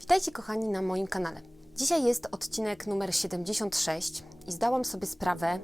Witajcie kochani na moim kanale. Dzisiaj jest odcinek numer 76 i zdałam sobie sprawę,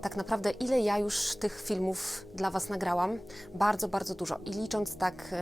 tak naprawdę ile ja już tych filmów dla Was nagrałam. Bardzo, bardzo dużo. I licząc tak,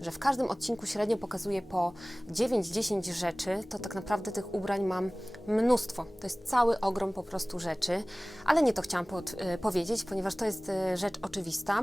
że w każdym odcinku średnio pokazuję po 9-10 rzeczy, to tak naprawdę tych ubrań mam mnóstwo. To jest cały ogrom po prostu rzeczy, ale nie to chciałam pod, y, powiedzieć, ponieważ to jest y, rzecz oczywista.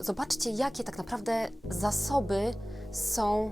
Zobaczcie, jakie tak naprawdę zasoby są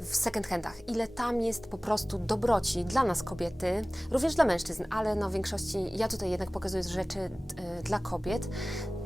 w second handach. Ile tam jest po prostu dobroci dla nas kobiety, również dla mężczyzn, ale na większości ja tutaj jednak pokazuję rzeczy y, dla kobiet.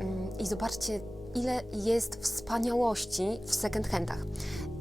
Ym, I zobaczcie, ile jest wspaniałości w second handach.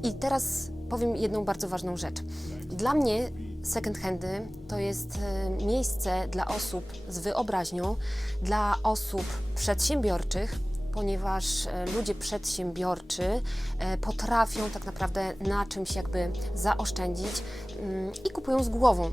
I teraz powiem jedną bardzo ważną rzecz. Dla mnie second handy to jest y, miejsce dla osób z wyobraźnią, dla osób przedsiębiorczych, ponieważ e, ludzie przedsiębiorczy e, potrafią tak naprawdę na czymś jakby zaoszczędzić mm, i kupują z głową.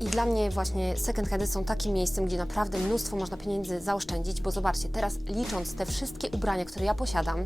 I dla mnie właśnie second handy są takim miejscem, gdzie naprawdę mnóstwo można pieniędzy zaoszczędzić, bo zobaczcie, teraz licząc te wszystkie ubrania, które ja posiadam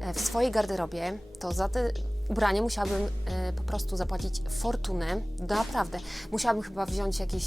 e, w swojej garderobie, to za te ubranie musiałabym po prostu zapłacić fortunę, naprawdę. Musiałabym chyba wziąć jakiś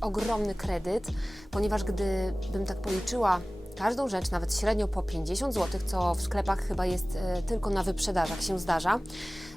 ogromny kredyt, ponieważ gdybym tak policzyła każdą rzecz, nawet średnio po 50 zł, co w sklepach chyba jest e, tylko na wyprzedażach się zdarza,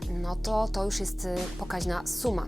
no to to już jest e, pokaźna suma.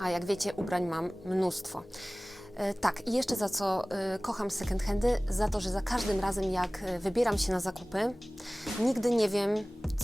A jak wiecie, ubrań mam mnóstwo. E, Tak, i jeszcze za co kocham second handy, za to, że za każdym razem jak wybieram się na zakupy, nigdy nie wiem,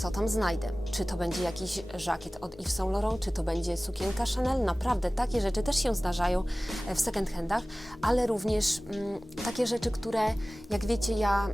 co tam znajdę. Czy to będzie jakiś żakiet od Yves Saint Laurent, czy to będzie sukienka Chanel. Naprawdę, takie rzeczy też się zdarzają e, w second handach, ale również mm, takie rzeczy, które, jak wiecie, ja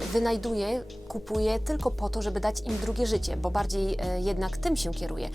wynajduję, kupuję tylko po to, żeby dać im drugie życie, bo bardziej e, jednak tym się kieruję.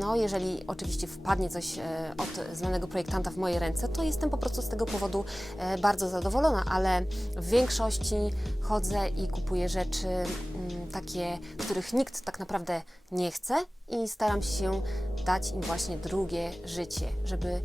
No, jeżeli oczywiście wpadnie coś e, od znanego projektanta w moje ręce, to jestem po prostu z tego powodu e, bardzo zadowolona, ale w większości chodzę i kupuję rzeczy mm, takie, których nikt tak naprawdę nie chce i staram się dać im właśnie drugie życie, żeby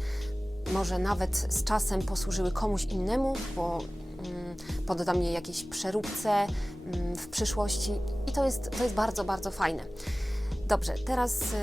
może nawet z czasem posłużyły komuś innemu, bo mm, poddam je jakiejś przeróbce mm, w przyszłości i to jest, to jest bardzo, bardzo fajne. Dobrze, teraz y,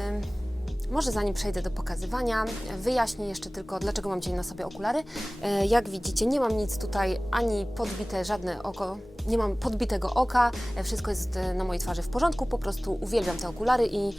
może zanim przejdę do pokazywania, wyjaśnię jeszcze tylko, dlaczego mam dzisiaj na sobie okulary. E, Jak widzicie, nie mam nic tutaj ani podbite żadne oko, nie mam podbitego oka, e, wszystko jest na mojej twarzy w porządku, po prostu uwielbiam te okulary i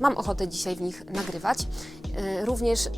mam ochotę dzisiaj w nich nagrywać. Również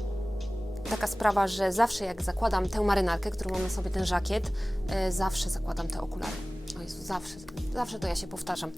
taka sprawa, że zawsze jak zakładam tę marynarkę, którą mam na sobie ten żakiet, e, zawsze zakładam te okulary. O Jezu, zawsze, zawsze to ja się powtarzam.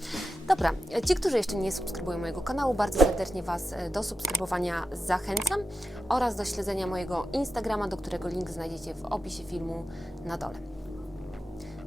Dobra, e, ci, którzy jeszcze nie subskrybują mojego kanału, bardzo serdecznie Was e, do subskrybowania zachęcam oraz do śledzenia mojego Instagrama, do którego link znajdziecie w opisie filmu na dole.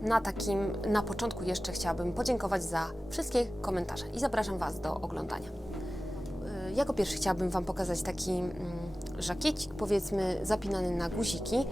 Na takim, na początku jeszcze chciałabym podziękować za wszystkie komentarze i zapraszam Was do oglądania. Y, Jako pierwszy chciałabym Wam pokazać taki mm, żakiecik, powiedzmy zapinany na guziki.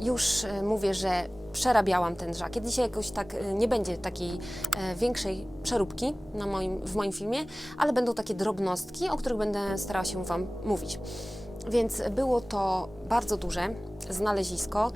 Już y, mówię, że przerabiałam ten żakiet. Dzisiaj jakoś tak y, nie będzie takiej e, większej przeróbki na moim, w moim filmie, ale będą takie drobnostki, o których będę starała się Wam mówić. Więc było to bardzo duże znalezisko,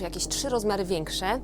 jakieś trzy rozmiary większe.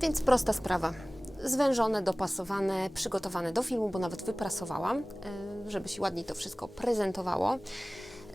Więc prosta sprawa. Zwężone, dopasowane, przygotowane do filmu, bo nawet wyprasowałam, y, żeby się ładniej to wszystko prezentowało.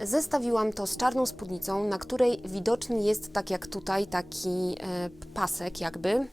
Zestawiłam to z czarną spódnicą, na której widoczny jest, tak jak tutaj, taki e, pasek jakby,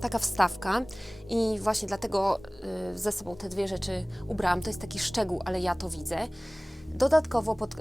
taka wstawka i właśnie dlatego y, ze sobą te dwie rzeczy ubrałam. To jest taki szczegół, ale ja to widzę. Dodatkowo pod,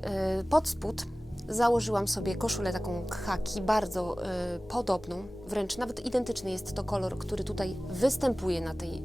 pod spód założyłam sobie koszulę taką khaki, bardzo y, podobną, wręcz nawet identyczny jest to kolor, który tutaj występuje na, tej,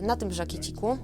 y, na tym żakieciku.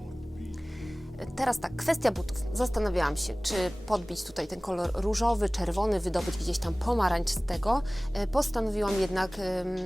Teraz tak, kwestia butów. Zastanawiałam się, czy podbić tutaj ten kolor różowy, czerwony, wydobyć gdzieś tam pomarańcz z tego. E, Postanowiłam jednak em,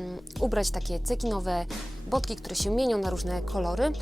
ubrać takie cekinowe botki, które się mienią na różne kolory.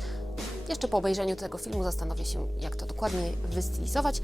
Jeszcze po obejrzeniu tego filmu zastanowię się, jak to dokładnie wystylizować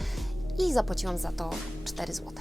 i zapłaciłam za to 4 zł.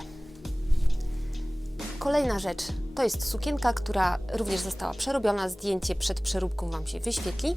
Kolejna rzecz to jest sukienka, która również została przerobiona. Zdjęcie przed przeróbką Wam się wyświetli.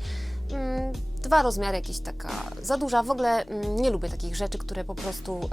Mm, Dwa rozmiary, jakieś taka za duża. W ogóle mm, nie lubię takich rzeczy, które po prostu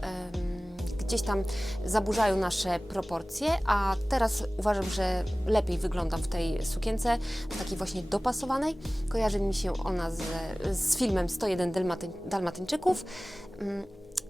gdzieś tam zaburzają nasze proporcje, a teraz uważam, że lepiej wyglądam w tej sukience, w takiej właśnie dopasowanej. Kojarzy mi się ona z, z filmem 101 Dalmaty, Dalmatyńczyków.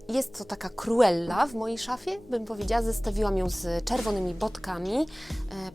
Jest to taka Cruella w mojej szafie, bym powiedziała. Zestawiłam ją z czerwonymi botkami, e,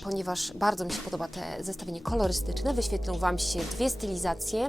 ponieważ bardzo mi się podoba te zestawienie kolorystyczne. Wyświetlą Wam się dwie stylizacje.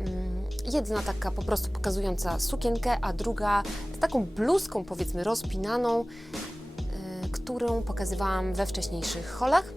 Mm, Jedna taka po prostu pokazująca sukienkę, a druga z taką bluzką powiedzmy rozpinaną, e, którą pokazywałam we wcześniejszych holach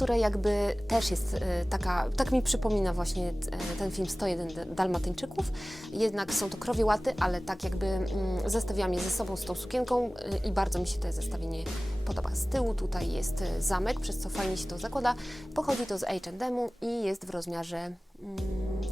które jakby też jest e, taka, tak mi przypomina właśnie e, ten film 101 D- Dalmatyńczyków. Jednak są to krowie łaty, ale tak jakby mm, zestawiłam je ze sobą z tą sukienką e, i bardzo mi się to zestawienie podoba. Z tyłu tutaj jest zamek, przez co fajnie się to zakłada. Pochodzi to z H&M i jest w rozmiarze mm,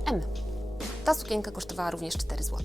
M. Ta sukienka kosztowała również 4 zł.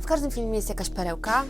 W każdym filmie jest jakaś perełka,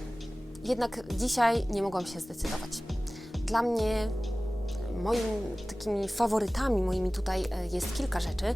jednak dzisiaj nie mogłam się zdecydować. Dla mnie moimi takimi faworytami moimi tutaj e, jest kilka rzeczy,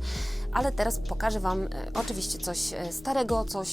ale teraz pokażę Wam e, oczywiście coś e, starego, coś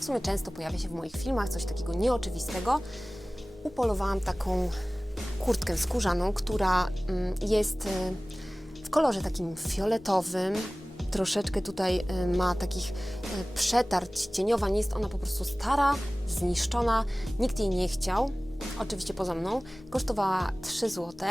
w sumie często pojawia się w moich filmach, coś takiego nieoczywistego. Upolowałam taką kurtkę skórzaną, która mm, jest w kolorze takim fioletowym. Troszeczkę tutaj ma takich przetarć cieniowa, nie jest ona po prostu stara, zniszczona, nikt jej nie chciał, oczywiście poza mną. Kosztowała 3 zł.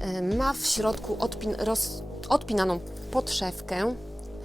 E, Ma w środku odpin, roz, odpinaną podszewkę.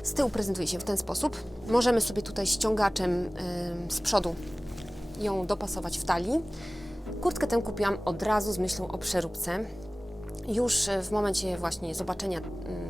Z tyłu prezentuje się w ten sposób. Możemy sobie tutaj ściągaczem z przodu ją dopasować w talii. Kurtkę tę kupiłam od razu z myślą o przeróbce. Już e, w momencie właśnie zobaczenia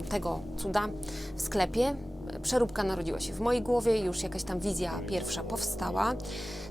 tego cuda w sklepie, przeróbka narodziła się w mojej głowie, już jakaś tam wizja pierwsza powstała.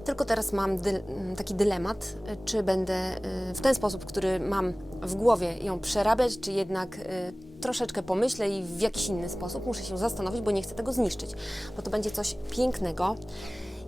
Tylko teraz mam dy, m, taki dylemat, e, czy będę e, w ten sposób, który mam w głowie ją przerabiać, czy jednak e, troszeczkę pomyślę i w jakiś inny sposób muszę się zastanowić, bo nie chcę tego zniszczyć, bo to będzie coś pięknego.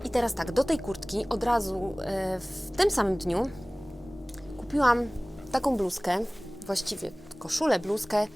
I teraz tak, do tej kurtki od razu w tym samym dniu kupiłam taką bluzkę, właściwie koszulę, bluzkę.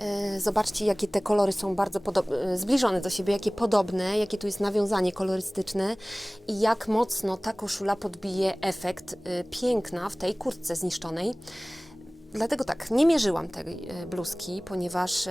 E, Zobaczcie, jakie te kolory są bardzo e, zbliżone do siebie, jakie podobne, jakie tu jest nawiązanie kolorystyczne i jak mocno ta koszula podbije efekt e, piękna w tej kurtce zniszczonej. Dlatego tak, nie mierzyłam tej bluzki, ponieważ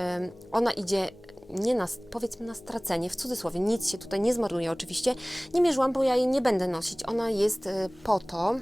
ona idzie nie na, powiedzmy na stracenie, w cudzysłowie, nic się tutaj nie zmarnuje oczywiście. Nie mierzyłam, bo ja jej nie będę nosić. Ona jest po to,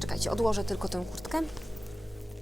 czekajcie, odłożę tylko tę kurtkę.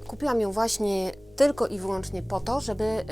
Kupiłam ją właśnie tylko i wyłącznie po to, żeby e,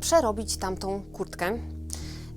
przerobić tamtą kurtkę.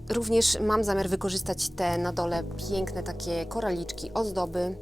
Również mam zamiar wykorzystać te na dole piękne takie koraliczki, ozdoby.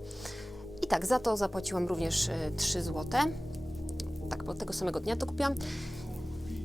I tak, za to zapłaciłam również e, 3 zł. Tak, bo tego samego dnia to kupiłam.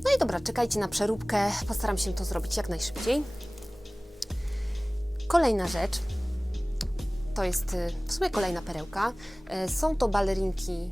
No i dobra, czekajcie na przeróbkę. Postaram się to zrobić jak najszybciej. Kolejna rzecz to jest y, w sumie kolejna perełka. Są to balerinki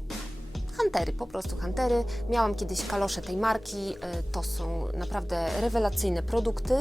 Huntery, po prostu Huntery. Miałam kiedyś kalosze tej marki. e, To są naprawdę rewelacyjne produkty,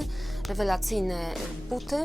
rewelacyjne e, buty.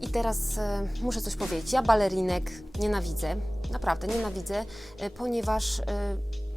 I teraz e, muszę coś powiedzieć. Ja balerinek nienawidzę, naprawdę nienawidzę, ponieważ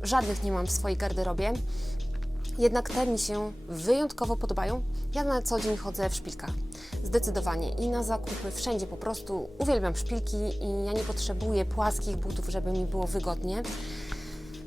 żadnych nie mam w swojej garderobie. Jednak te mi się wyjątkowo podobają. Ja na co dzień chodzę w szpilkach. Zdecydowanie. I na zakupy, wszędzie po prostu uwielbiam szpilki i ja nie potrzebuję płaskich butów, żeby mi było wygodnie.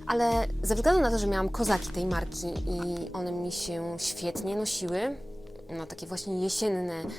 Ale ze względu na to, że miałam kozaki tej marki i one mi się świetnie nosiły, no takie właśnie jesienne em,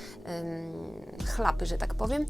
chlapy, że tak powiem,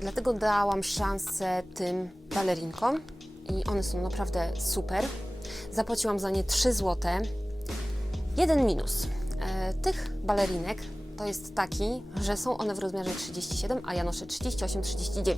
dlatego dałam szansę tym balerinkom i one są naprawdę super. Zapłaciłam za nie 3 złote. Jeden minus e, tych balerinek to jest taki, że są one w rozmiarze 37, a ja noszę 38-39.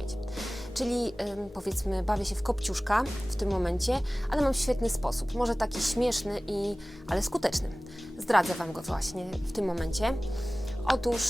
Czyli powiedzmy, bawię się w kopciuszka w tym momencie, ale mam świetny sposób. Może taki śmieszny, i, ale skuteczny. Zdradzę Wam go właśnie w tym momencie. Otóż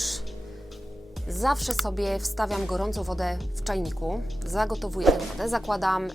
Zawsze sobie wstawiam gorącą wodę w czajniku, zagotowuję tę wodę, zakładam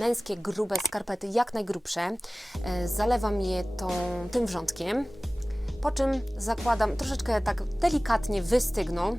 męskie grube skarpety, jak najgrubsze, e, zalewam je tą, tym wrzątkiem, po czym zakładam, troszeczkę tak delikatnie wystygną,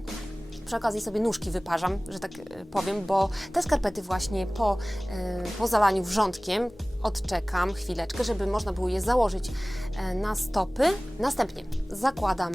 przy okazji sobie nóżki wyparzam, że tak e, powiem, bo te skarpety właśnie po, e, po zalaniu wrzątkiem odczekam chwileczkę, żeby można było je założyć e, na stopy. Następnie zakładam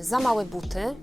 za małe buty,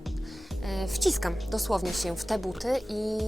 wciskam dosłownie się w te buty i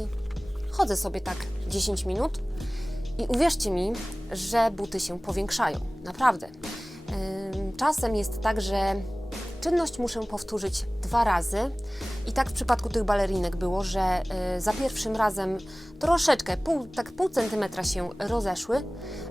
chodzę sobie tak 10 minut i uwierzcie mi, że buty się powiększają. Naprawdę. Czasem jest tak, że czynność muszę powtórzyć dwa razy. I tak w przypadku tych balerinek było, że y, za pierwszym razem troszeczkę, pół, tak pół centymetra się rozeszły,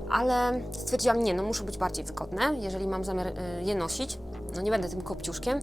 ale stwierdziłam, nie, no muszą być bardziej wygodne, jeżeli mam zamiar y, je nosić, no nie będę tym kopciuszkiem,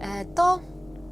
e, to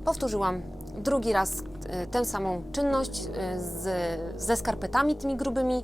powtórzyłam drugi raz e, tę samą czynność z, ze skarpetami tymi grubymi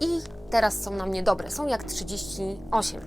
i teraz są na mnie dobre, są jak 38.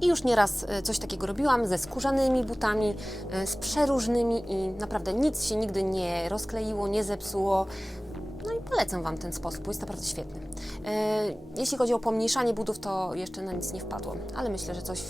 I już nieraz e, coś takiego robiłam ze skórzanymi butami, e, z przeróżnymi i naprawdę nic się nigdy nie rozkleiło, nie zepsuło. No i polecam Wam ten sposób, bo jest naprawdę świetny. E, Jeśli chodzi o pomniejszanie butów, to jeszcze na nic nie wpadłam, ale myślę, że coś,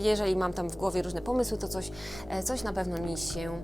jeżeli mam tam w głowie różne pomysły, to coś, coś na pewno mi się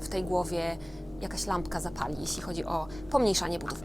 w tej głowie jakaś lampka zapali, jeśli chodzi o pomniejszanie butów.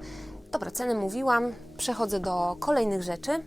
Dobra, ceny mówiłam, przechodzę do kolejnych rzeczy.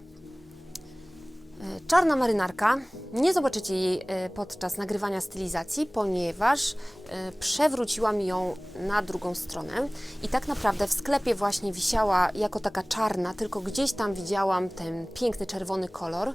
E, Czarna marynarka. Nie zobaczycie jej e, podczas nagrywania stylizacji, ponieważ e, przewróciłam ją na drugą stronę i tak naprawdę w sklepie właśnie wisiała jako taka czarna, tylko gdzieś tam widziałam ten piękny czerwony kolor.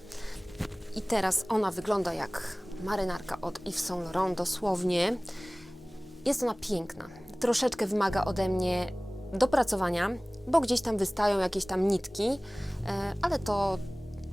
I teraz ona wygląda jak marynarka od Yves Saint Laurent dosłownie. Jest ona piękna. Troszeczkę wymaga ode mnie dopracowania, bo gdzieś tam wystają jakieś tam nitki, ale to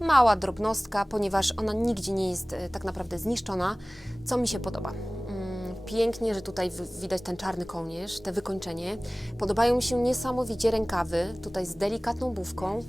mała drobnostka, ponieważ ona nigdzie nie jest e, tak naprawdę zniszczona, co mi się podoba. Mm, Pięknie, że tutaj wi- widać ten czarny kołnierz, te wykończenie. Podobają mi się niesamowicie rękawy, tutaj z delikatną bufką.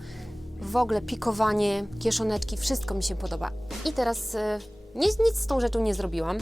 W ogóle pikowanie, kieszoneczki, wszystko mi się podoba. I teraz e, nic, nic z tą rzeczą nie zrobiłam,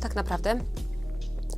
tak naprawdę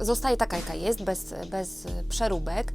zostaje taka, jaka jest, bez, bez przeróbek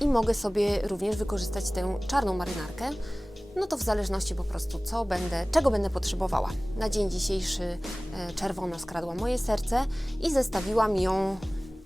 i mogę sobie również wykorzystać tę czarną marynarkę. No to w zależności po prostu, co będę, czego będę potrzebowała. Na dzień dzisiejszy e, czerwona skradła moje serce i zestawiłam ją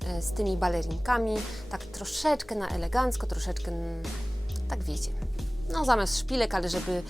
e, z tymi balerinkami, tak troszeczkę na elegancko, troszeczkę, tak wiecie, no zamiast szpilek, ale żeby,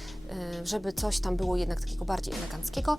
e, żeby coś tam było jednak takiego bardziej eleganckiego.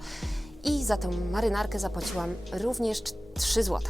I za tę marynarkę zapłaciłam również 3 zł.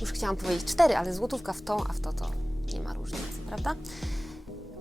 Już chciałam powiedzieć 4, ale złotówka w tą, a w to to nie ma różnicy, prawda?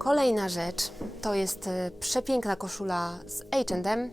Kolejna rzecz to jest e, przepiękna koszula z H&M,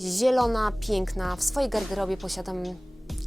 zielona, piękna. W swojej garderobie posiadam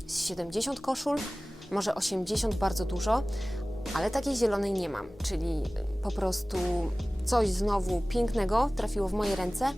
z 70 koszul, może 80, bardzo dużo, ale takiej zielonej nie mam, czyli e, po prostu coś znowu pięknego trafiło w moje ręce.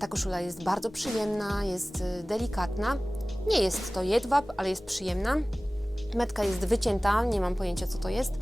Ta koszula jest bardzo przyjemna, jest e, delikatna. Nie jest to jedwab, ale jest przyjemna. Metka jest wycięta, nie mam pojęcia co to jest.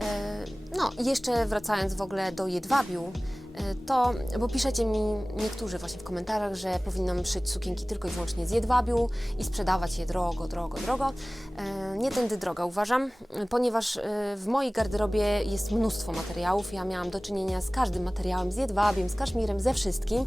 E, No jeszcze wracając w ogóle do jedwabiu, e, to, bo piszecie mi niektórzy właśnie w komentarzach, że powinnam szyć sukienki tylko i wyłącznie z jedwabiu i sprzedawać je drogo, drogo, drogo. E, Nie tędy droga uważam, ponieważ w mojej garderobie jest mnóstwo materiałów. Ja miałam do czynienia z każdym materiałem, z jedwabiem, z kaszmirem, ze wszystkim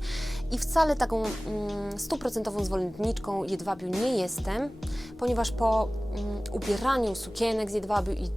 i wcale taką mm, stuprocentową zwolenniczką jedwabiu nie jestem, ponieważ po mm, ubieraniu sukienek z jedwabiu i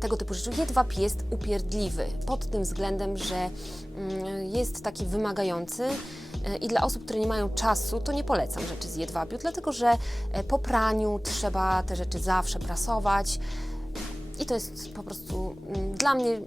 tego typu rzeczy jedwab jest upierdliwy pod tym względem, że mm, jest taki wymagający e, i dla osób, które nie mają czasu, to nie polecam rzeczy z jedwabiu, dlatego że e, po praniu trzeba te rzeczy zawsze prasować. I to jest po prostu mm, dla mnie mm,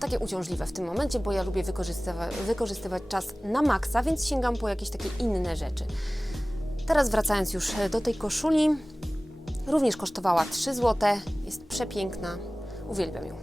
takie uciążliwe w tym momencie, bo ja lubię wykorzystywa- wykorzystywać czas na maksa, więc sięgam po jakieś takie inne rzeczy. Teraz wracając już e, do tej koszuli, również kosztowała 3 zł, jest przepiękna, uwielbiam ją.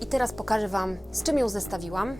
I teraz pokażę Wam, z czym ją zestawiłam.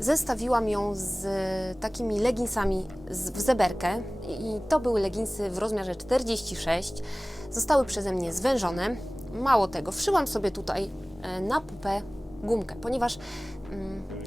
Zestawiłam ją z takimi leginsami w zeberkę i to były leginsy w rozmiarze 46. Zostały przeze mnie zwężone. Mało tego, wszyłam sobie tutaj e, na pupę gumkę, ponieważ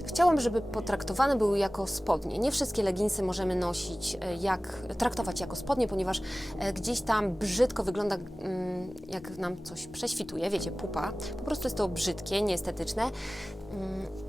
chciałam, żeby potraktowane były jako spodnie. Nie wszystkie leginsy możemy nosić, e, jak, traktować jako spodnie, ponieważ e, gdzieś tam brzydko wygląda, mm, jak nam coś prześwituje, wiecie, pupa. Po prostu jest to brzydkie, nieestetyczne. Mm,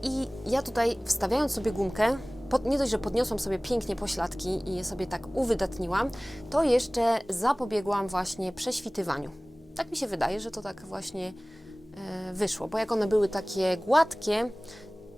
I ja tutaj wstawiając sobie gumkę, pod, nie dość, że podniosłam sobie pięknie pośladki i je sobie tak uwydatniłam, to jeszcze zapobiegłam właśnie prześwitywaniu. Tak mi się wydaje, że to tak właśnie e, wyszło, bo jak one były takie gładkie,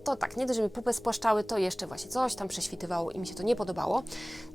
to tak, nie dość, że mi pupę spłaszczały, to jeszcze właśnie coś tam prześwitywało i mi się to nie podobało.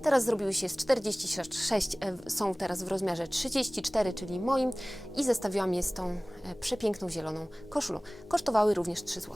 Teraz zrobiły się z 46, e, są teraz w rozmiarze 34, czyli moim i zestawiłam je z tą e, przepiękną zieloną koszulą. Kosztowały również 3 zł.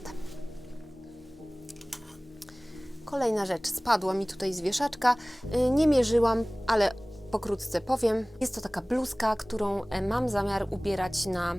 Kolejna rzecz, spadła mi tutaj z wieszaczka. Y, Nie mierzyłam, ale pokrótce powiem. Jest to taka bluzka, którą e, mam zamiar ubierać na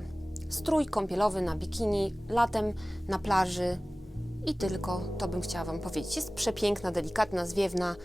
strój kąpielowy, na bikini, latem na plaży i tylko to bym chciała Wam powiedzieć. Jest przepiękna, delikatna, zwiewna.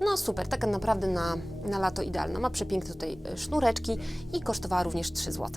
No super, taka naprawdę na, na lato idealna. Ma przepiękne tutaj e, sznureczki i kosztowała również 3 zł.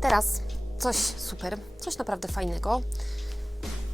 Teraz coś super, coś naprawdę fajnego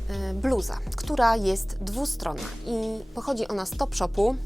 e, bluza, która jest dwustronna i pochodzi ona z Top Shopu.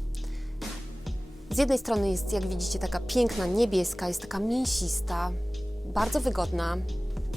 Z jednej strony jest, jak widzicie, taka piękna niebieska, jest taka mięsista, bardzo wygodna,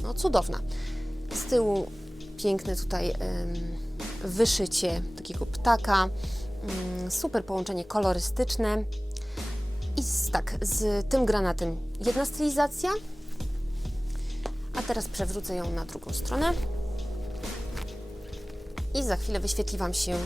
no cudowna. Z tyłu piękne tutaj wyszycie takiego ptaka, mm, super połączenie kolorystyczne. I z, tak, z tym granatem jedna stylizacja, a teraz przewrócę ją na drugą stronę. I za chwilę wyświetli Wam się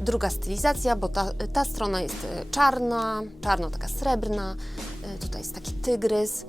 druga stylizacja, bo ta, ta strona jest e, czarna, czarno taka srebrna, e, tutaj jest taki tygrys.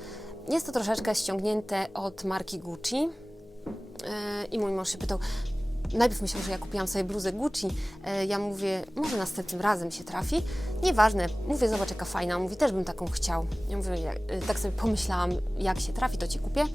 Jest to troszeczkę ściągnięte od marki Gucci. E, i mój mąż się pytał, najpierw myślał, że ja kupiłam sobie bluzę Gucci, E, ja mówię, może następnym razem się trafi, nieważne, mówię, zobacz jaka fajna, mówi, też bym taką chciał. Ja mówię, e, tak sobie pomyślałam, jak się trafi, to Ci kupię.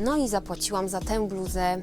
No i zapłaciłam za tę bluzę,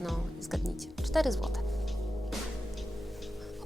no zgadnijcie, 4 złote.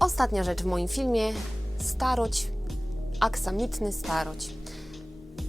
Ostatnia rzecz w moim filmie, staroć, aksamitny staroć.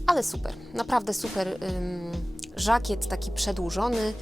Ale super, naprawdę super ym, żakiet taki przedłużony.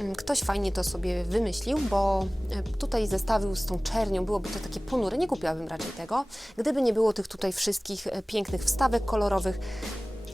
Ym, Ktoś fajnie to sobie wymyślił, bo e, tutaj zestawił z tą czernią, byłoby to takie ponure, nie kupiłabym raczej tego, gdyby nie było tych tutaj wszystkich e, pięknych wstawek kolorowych.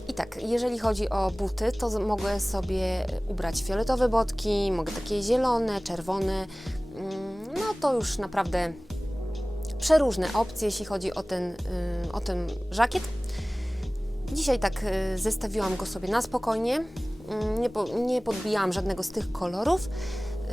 I tak, jeżeli chodzi o buty, to mogę sobie ubrać fioletowe botki, mogę takie zielone, czerwone. Ym, No to już naprawdę przeróżne opcje, jeśli chodzi o ten, y, o ten żakiet. Dzisiaj tak y, zestawiłam go sobie na spokojnie. Mm, Nie, nie podbijałam żadnego z tych kolorów.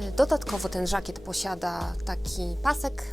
Y, Dodatkowo ten żakiet posiada taki pasek.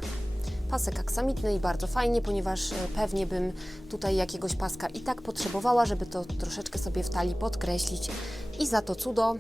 Pasek aksamitny i bardzo fajnie, ponieważ y, pewnie bym tutaj jakiegoś paska i tak potrzebowała, żeby to troszeczkę sobie w talii podkreślić. I za to cudo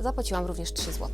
zapłaciłam również 3 zł.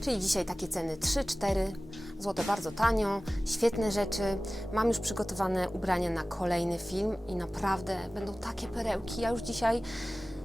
Czyli dzisiaj takie ceny 3-4 zł, bardzo tanio, świetne rzeczy. Mam już przygotowane ubrania na kolejny film i naprawdę będą takie perełki. Ja już dzisiaj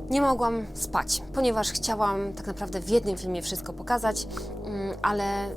nie mogłam spać, ponieważ chciałam tak naprawdę w jednym filmie wszystko pokazać, mm, ale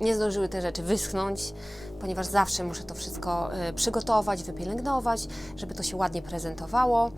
nie zdążyły te rzeczy wyschnąć, ponieważ zawsze muszę to wszystko y, przygotować, wypielęgnować, żeby to się ładnie prezentowało.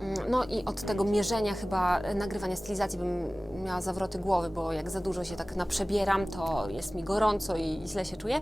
Mm, No i od tego mierzenia chyba e, nagrywania stylizacji bym miała zawroty głowy, bo jak za dużo się tak naprzebieram, to jest mi gorąco i źle się czuję.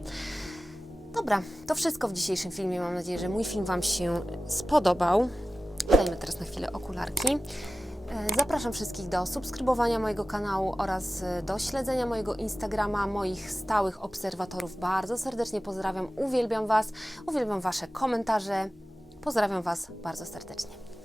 Dobra, to wszystko w dzisiejszym filmie. Mam nadzieję, że mój film Wam się spodobał. Dajmy teraz na chwilę okularki. E, Zapraszam wszystkich do subskrybowania mojego kanału oraz e, do śledzenia mojego Instagrama, moich stałych obserwatorów. Bardzo serdecznie pozdrawiam, uwielbiam Was, uwielbiam Wasze komentarze. Pozdrawiam Was bardzo serdecznie.